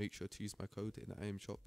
make sure to use my code in the item shop.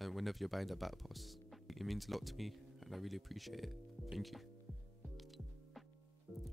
And whenever you're buying a battle pass, it means a lot to me, and I really appreciate it. Thank you.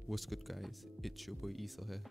What's good, guys? It's your boy Isa here,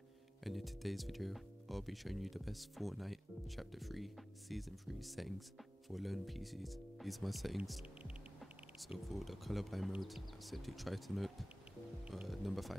and in today's video, I'll be showing you the best Fortnite Chapter 3 Season 3 settings for lone PCs. These are my settings. So for the colorblind mode, I set to Tritanope. Uh, number 5.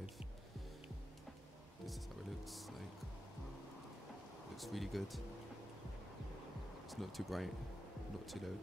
This is how it looks like. Looks really good. Not too bright, not too low.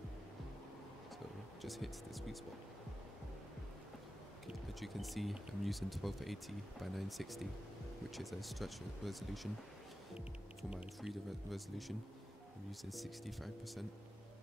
So just hits the sweet spot. As you can see, I'm using 1280 by 960, which is a stretch resolution. For my 3D re resolution, I'm using 65%,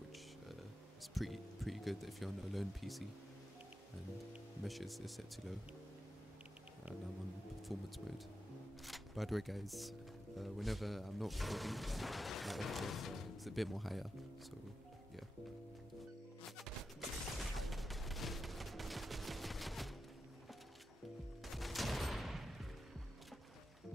which uh, is pretty pretty good if you're on a lone PC. And meshes is set to low, and I'm on performance mode. By the way, guys, uh, whenever I'm not recording, a bit more higher. So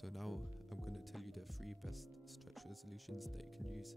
so now I'm going to tell you the three best stretch resolutions that you can use.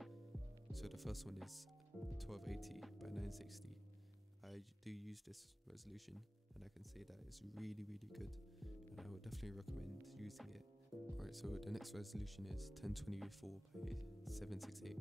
So the first one is 1280 by 960. I do use this resolution and I can say that it's really, really good and I would definitely recommend using it. Alright, so the next resolution is 1024 by 768.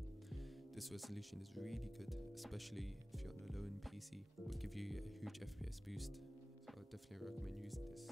This resolution is really good, especially if you're on a low end PC. It will give you a huge FPS boost so I would definitely recommend using this.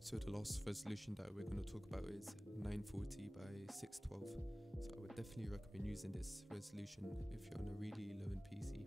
So the last resolution that we're going to talk about is 940 by 612. So I would definitely recommend using this resolution if you're on a really low end PC.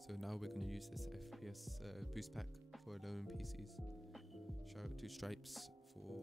So now we're going to use this FPS uh, boost pack for low end PCs. Shout out to Stripes for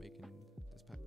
making this pack.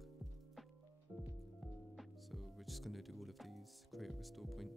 So we're just going to do all of these, create a restore point.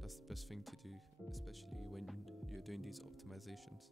That's the best thing to do, especially when you're doing these optimizations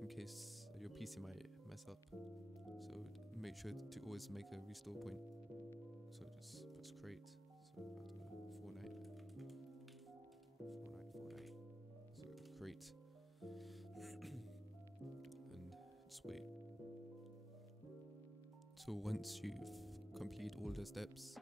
in case your PC might mess up. So make sure to always make a restore point. So just press create. So I don't know, Fortnite, Fortnite, Fortnite. So create, and just wait. So once you've completed all the steps,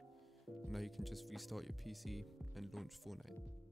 now you can just restart your PC and launch Fortnite.